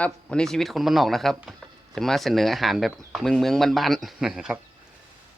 ครับวันนี้ชีวิตคนบ้านนอกนะครับ จะมาเสนออาหารแบบเมืองเมืองบ้านๆนะครับ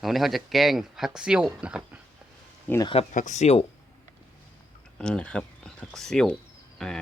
วันนี้เขาจะแกงผักเซี่ยวนะครับ นี่นะครับผักเซี่ยวนี่นะครับผักเซี่ยวอ่า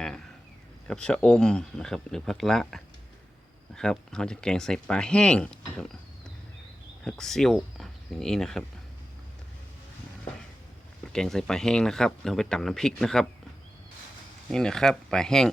กับชะอมนะครับ หรือผักละนะครับเขาจะแกงใส่ปลาแห้งนะครับผักเซี่ยวอย่างนี้นะครับ แกงใส่ปลาแห้งนะครับเราไปตำน้ำพริกนะครับ นี่นะครับปลาแห้ง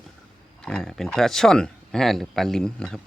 อ่าเป็นปลาช่อน หรือปลาลิมนะครับ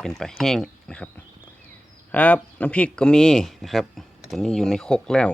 เป็นปลาแห้งนะครับ ครับน้ำพริกก็มีนะครับ ตัวนี้อยู่ในคกแล้ว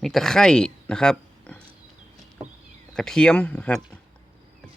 มีตะไคร่นะครับ กระเทียมนะครับ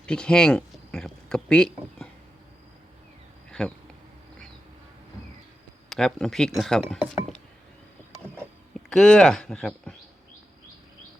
พริกแห้งนะครับกะปิครับ ครับน้ำพริกนะครับเกลือนะครับ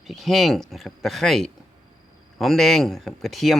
พริกแห้งนะครับ ตะไคร่หอมแดงนะครับ กระเทียม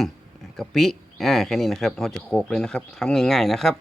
กะปิอ่าแค่นี้นะครับเราจะโขลกเลยนะครับทำง่ายๆนะครับ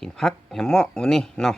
กินพักแหมเหมาะวันนี้เนาะ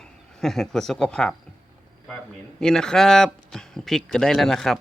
เพื่อสุขภาพปาดเหม็นนี่นะครับพริกก็ได้แล้วนะครับ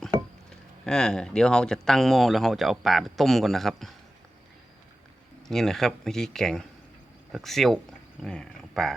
อ่าเดี๋ยวเราจะตั้งหม้อแล้วเราจะเอาป่าไปต้มก่อนนะครับ นี่นะครับ วิธีแกงผักเซี่ยวอ่าเอาป่า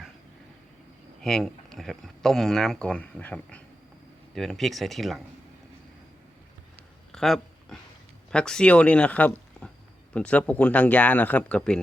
แห้งนะครับต้มน้ำก่อนนะครับ เดี๋ยวน้ำพริกใส่ทีหลัง ครับผักเซี่ยวนี่นะครับ ผลเสรรพคุณทางยานะครับ ก็เป็น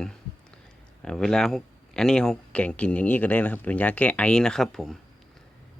เวลาเขาอันนี้เขาแกงกินอย่างนี้ก็ได้นะครับ เป็นยาแก้ไอนะครับ ผม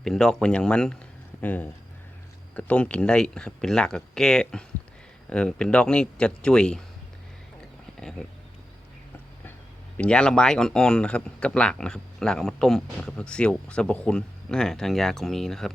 เป็นดอกเป็นอย่างมันเออก็ต้มกินได้นะครับเป็นหลากก็แก้เออเป็นดอกนี่จะจุยเอ่อเป็นยาระบายอ่อนๆนะครับ กับหลากนะครับหลากเอามาต้มนะครับผักเซี่ยวสรรพคุณนะทางยาก็มีนะครับ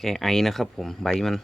แก้ไอนะครับ ผมใบมัน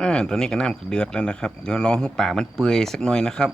อ่าตัวนี้ก็น้ำก็เดือดแล้วนะครับ เดี๋ยวรอให้ป่ามันเปื่อยสักหน่อยนะครับ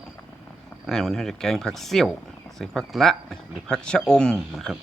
อ่าวันนี้เราจะแกงผักเซี่ยวใส่ผักละหรือผักชะอมนะครับ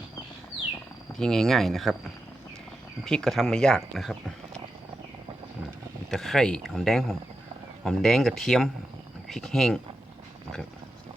ที่ง่าย ๆนะครับพริกก็ทำไม่ยากนะครับมีตะไคร่หอมแดงหอมหอมแดงกระเทียมพริกแห้งนะครับ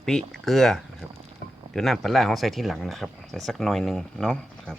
ปิเกลือนะครับเดี๋ยวน้ำปลาร้าเขาใส่ที่หลังนะครับ ใส่สักหน่อยหนึ่งเนาะครับ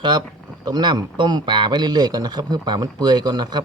ครับต้มน้ำต้มป่าไปเรื่อยๆก่อนนะครับเพื่อป่ามันเปื่อยก่อนนะครับ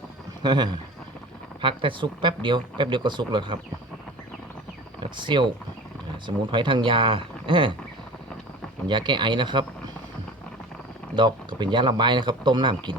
พักแต่สุกแป๊บเดียวแป๊บเดียวก็สุกเลยครับแล้วเซี่ยวสมุนไพรทางยาเป็นยาแก้ไอนะครับ ดอกก็เป็นยาระบายนะครับ ต้มน้ำกิน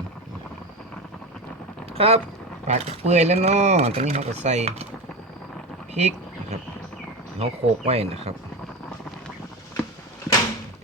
ครับปากเปื่อยแล้วเนาะตอนนี้เขาก็ใส่พริกนะครับเขาโขกไว้นะครับ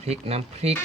พริกน้ำพริก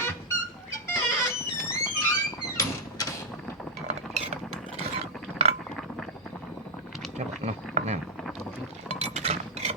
ครับเนาะน้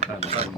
ปาดปาดำ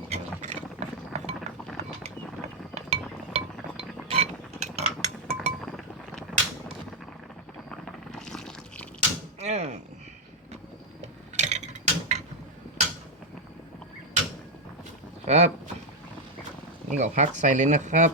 ครับ นี่ก็พักใส่เลยนะครับ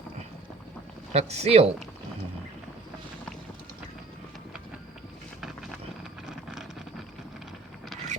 พักเซี่ยวอุ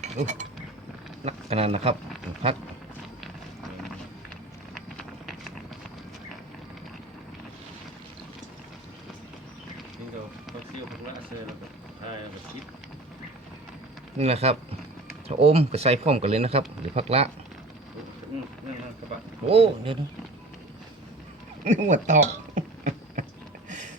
๊ย นักขนาดนะครับพักนี่ก็เขาเที่ยวพวกละเซอร์แล้วก็ทายแล้วก็คิดนี่นะครับชะอมก็ใส่พร้อมกันเลยนะครับ หรือพักละอืมนั่นนะกระบะโอ้เดี๋ยวนะหัวตอก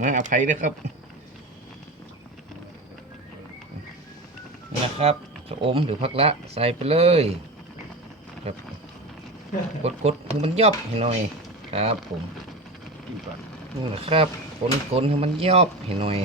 มาอภัยนะครับนี่นะครับ ชะอมหรือพักละใส่ไปเลยครับกดกดให้มันยอบให้หน่อยครับผมอีกปาดนี่นะครับกดกดให้มันยอบให้หน่อย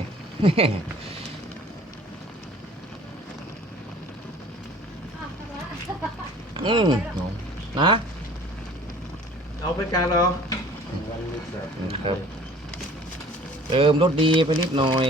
อืมนะเอาไปการเรานะครับเติมรสดีไปนิดหน่อย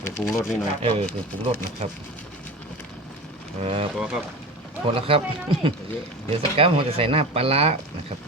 ไปปรุงรสนิดหน่อยเออคือปรุงรสนะครับ ครับตัวครับหมดแล้วครับเยอะเดี๋ยวสักแป๊บผมจะใส่น้ำปลาร้านะครับ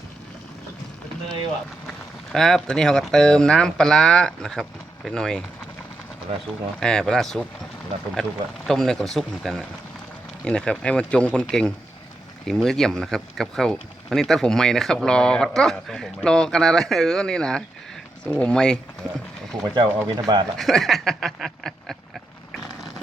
เนยว่ะครับตอนนี้เราก็เติมน้ำปลาร้านะครับไปหน่อยปลาซุปเนาะเออปลาร้าซุปปลาต้มซุปอะต้มในกับซุปเหมือนกันนะนี่นะครับให้มันจงคนเก่งฝีมือเยี่ยมนะครับกับข้าววันนี้ตัดผมใหม่นะครับ รอวัดรอรอกันอะไรเออนี่นะทรงผมใหม่ผู้พระเจ้าเอาวินทบาทละ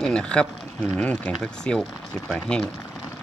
นี่นะครับอืมแกงผักเซี่ยวสิปลาแห้ง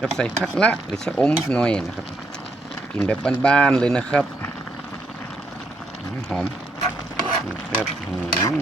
กับใส่ผักละหรือชะอมหน่อยนะครับ กินแบบบ้านๆเลยนะครับอืมหอมนี่ครับอืม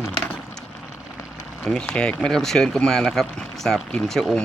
วันนี้แขกไม่ได้รับเชิญก็มานะครับ สาบกินชะอม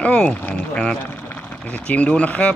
โอ้หอมขนาดเดี๋ยวจะจิ้มดูนะครับ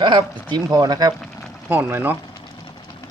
ครับจิ้มพอนะครับห่อนหน่อยเนาะ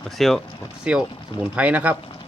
ผักเซี่ยวผักเซี่ยวสมุนไพรนะครับอืม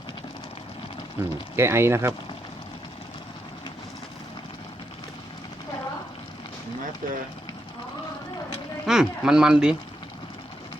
แก้ไอนะครับมาเจออืมมันมันๆดี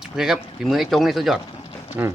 โอเคครับฝีมือไอ้จงในสุดยอด อืม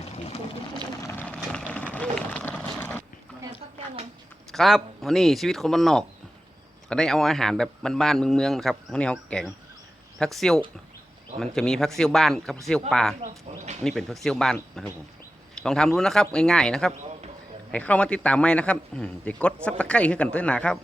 ครับวันนี้ชีวิตคนบ้านนอกก็ได้เอาอาหารแบบบ้านๆเมืองๆนะครับวันนี้เขาแกงผักเซี่ยวมันจะมีผักเซี่ยวบ้านกับผักเซี่ยวป่านี่เป็นผักเซี่ยวบ้านนะครับผมลองทำดูนะครับง่ายๆนะครับ ให้เข้ามาติดตามใหม่นะครับอืมจะกดซับตะไคร้ให้กันตัวหนาครับ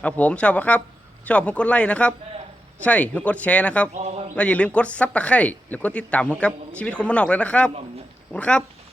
เอาผมชอบปะครับ ชอบผมกดไลค์นะครับ ใช่ผมกดแชร์นะครับ แล้วอย่าลืมกดซับตะไคร้หรือกดติดตามผมกับชีวิตคนมานนอกเลยนะครับขอบคุณครับ